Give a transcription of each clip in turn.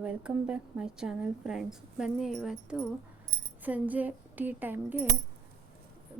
Welcome back my channel friends ಬನ್ನಿ ಇವತ್ತು ಸಂಜೆ ಟೀ ಟೈಮ್ಗೆ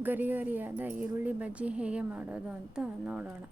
ಗರಿ ಗರಿಯಾದ ಈರುಳ್ಳಿ ಬಜ್ಜಿ ಹೇಗೆ ಮಾಡೋದು ಅಂತ ನೋಡೋಣ.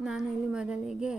ನಾನು ಇಲ್ಲಿ ಮೊದಲಿಗೆ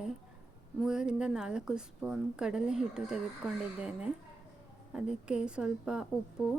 ಮೂರರಿಂದ ನಾಲ್ಕು ಸ್ಪೂನ್ ಕಡಲೆ ಹಿಟ್ಟು ತೆಗೆದುಕೊಂಡಿದ್ದೇನೆ. ಅದಕ್ಕೆ ಸ್ವಲ್ಪ ಉಪ್ಪು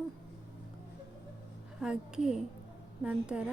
ಹಾಕಿ ನಂತರ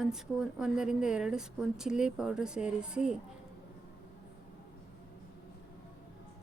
ಒಂದು ಸ್ಪೂನ್ ಒಂದರಿಂದ ಎರಡು ಸ್ಪೂನ್ ಚಿಲ್ಲಿ ಪೌಡ್ರ್ ಸೇರಿಸಿ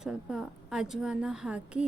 ಸ್ವಲ್ಪ ಅಜ್ವಾನ ಹಾಕಿ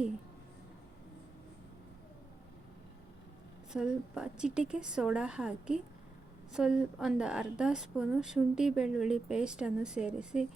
ಸ್ವಲ್ಪ ಚಿಟಿಕೆ ಸೋಡಾ ಹಾಕಿ ಸ್ವಲ್ಪ ಒಂದು ಅರ್ಧ ಸ್ಪೂನು ಶುಂಠಿ ಬೆಳ್ಳುಳ್ಳಿ ಪೇಸ್ಟನ್ನು ಸೇರಿಸಿ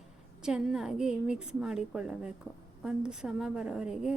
ಚೆನ್ನಾಗಿ ಮಿಕ್ಸ್ ಮಾಡಿಕೊಳ್ಳಬೇಕು. ಒಂದು ಸಮ ಬರೋವರೆಗೆ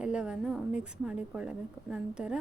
ಎಲ್ಲವನ್ನು ಮಿಕ್ಸ್ ಮಾಡಿಕೊಳ್ಳಬೇಕು. ನಂತರ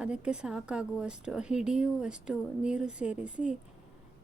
ಅದಕ್ಕೆ ಸಾಕಾಗುವಷ್ಟು, ಹಿಡಿಯುವಷ್ಟು ನೀರು ಸೇರಿಸಿ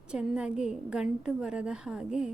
ಚೆನ್ನಾಗಿ ಗಂಟು ಬರದ ಹಾಗೆ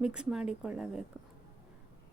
ಮಿಕ್ಸ್ ಮಾಡಿಕೊಳ್ಳಬೇಕು.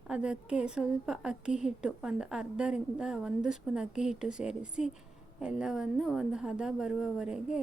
ಅದಕ್ಕೆ ಸ್ವಲ್ಪ ಅಕ್ಕಿ ಹಿಟ್ಟು, ಒಂದು ಅರ್ಧರಿಂದ ಒಂದು ಸ್ಪೂನ್ ಅಕ್ಕಿ ಹಿಟ್ಟು ಸೇರಿಸಿ ಎಲ್ಲವನ್ನು ಒಂದು ಹದ ಬರುವವರೆಗೆ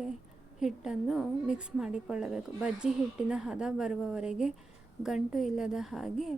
ಹಿಟ್ಟನ್ನು ಮಿಕ್ಸ್ ಮಾಡಿಕೊಳ್ಳಬೇಕು. ಬಜ್ಜಿ ಹಿಟ್ಟಿನ ಹದ ಬರುವವರೆಗೆ ಗಂಟು ಇಲ್ಲದ ಹಾಗೆ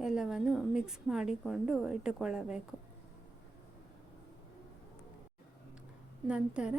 ಎಲ್ಲವನ್ನು ಮಿಕ್ಸ್ ಮಾಡಿಕೊಂಡು ಇಟ್ಟುಕೊಳ್ಳಬೇಕು. ನಂತರ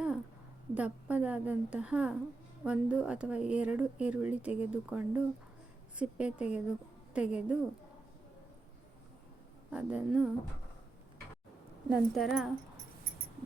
ದಪ್ಪದಾದಂತಹ ಒಂದು ಅಥವಾ ಎರಡು ಈರುಳ್ಳಿ ತೆಗೆದುಕೊಂಡು ಸಿಪ್ಪೆ ತೆಗೆದು ತೆಗೆದು ಅದನ್ನು ನಂತರ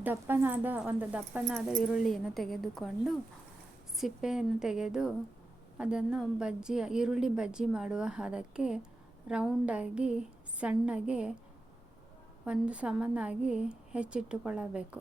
ದಪ್ಪನಾದ, ಒಂದು ದಪ್ಪನಾದ ಈರುಳ್ಳಿಯನ್ನು ತೆಗೆದುಕೊಂಡು ಸಿಪ್ಪೆಯನ್ನು ತೆಗೆದು ಅದನ್ನು ಬಜ್ಜಿ ಈರುಳ್ಳಿ ಬಜ್ಜಿ ಮಾಡುವ ಹದಕ್ಕೆ ರೌಂಡಾಗಿ, ಸಣ್ಣಗೆ ಒಂದು ಸಮನಾಗಿ ಹೆಚ್ಚಿಟ್ಟುಕೊಳ್ಳಬೇಕು.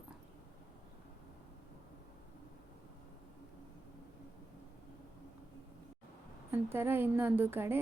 ನಂತರ ಇನ್ನೊಂದು ಕಡೆ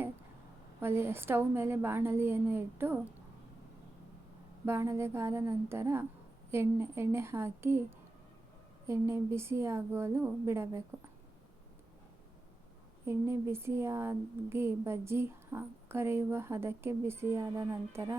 ಒಲೆ, ಸ್ಟವ್ ಮೇಲೆ ಬಾಣಲಿಯನ್ನು ಇಟ್ಟು ಬಾಣಲೆ ಕಾದ ನಂತರ ಎಣ್ಣೆ ಎಣ್ಣೆ ಹಾಕಿ ಎಣ್ಣೆ ಬಿಸಿಯಾಗಲು ಬಿಡಬೇಕು. ಎಣ್ಣೆ ಬಿಸಿಯಾಗಿ ಬಜ್ಜಿ ಕರೆಯುವ ಹದಕ್ಕೆ ಬಿಸಿಯಾದ ನಂತರ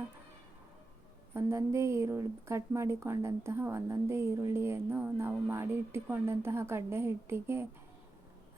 ಒಂದೊಂದೇ ಈರುಳ್ಳಿ, ಕಟ್ ಮಾಡಿಕೊಂಡಂತಹ ಒಂದೊಂದೇ ಈರುಳ್ಳಿಯನ್ನು ನಾವು ಮಾಡಿ ಇಟ್ಟುಕೊಂಡಂತಹ ಕಡಲೆ ಹಿಟ್ಟಿಗೆ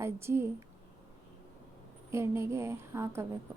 ಅಜ್ಜಿ ಎಣ್ಣೆಗೆ ಹಾಕಬೇಕು.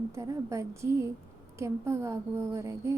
ನಂತರ ಬಜ್ಜಿ ಕೆಂಪಗಾಗುವವರೆಗೆ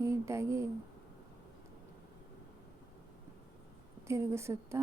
ನೀಟಾಗಿ ತಿರುಗಿಸುತ್ತಾ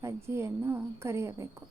ಬಜ್ಜಿಯನ್ನು ಕರಿಯಬೇಕು.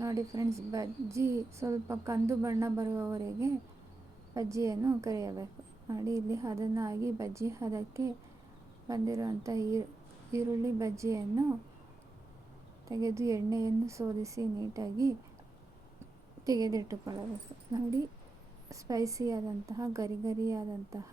ನೋಡಿ ಫ್ರೆಂಡ್ಸ್, ಬಜ್ಜಿ ಸ್ವಲ್ಪ ಕಂದು ಬಣ್ಣ ಬರುವವರೆಗೆ ಬಜ್ಜಿಯನ್ನು ಕರಿಯಬೇಕು. ನೋಡಿ, ಇಲ್ಲಿ ಹದನಾಗಿ ಬಜ್ಜಿ ಹದಕ್ಕೆ ಬಂದಿರುವಂಥ ಈರುಳ್ಳಿ ಬಜ್ಜಿಯನ್ನು ತೆಗೆದು ಎಣ್ಣೆಯನ್ನು ಸೋದಿಸಿ ನೀಟಾಗಿ ತೆಗೆದಿಟ್ಟುಕೊಳ್ಳಬೇಕು. ನೋಡಿ, ಸ್ಪೈಸಿಯಾದಂತಹ ಗರಿ ಗರಿಯಾದಂತಹ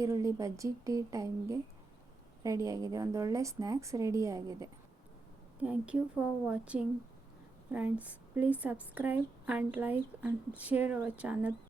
ಈರುಳ್ಳಿ ಬಜ್ಜಿ ಟೀ ಟೈಮ್ಗೆ ರೆಡಿಯಾಗಿದೆ. ಒಂದೊಳ್ಳೆ ಸ್ನ್ಯಾಕ್ಸ್ ರೆಡಿಯಾಗಿದೆ. Thank you for watching friends. Please subscribe and like and share our channel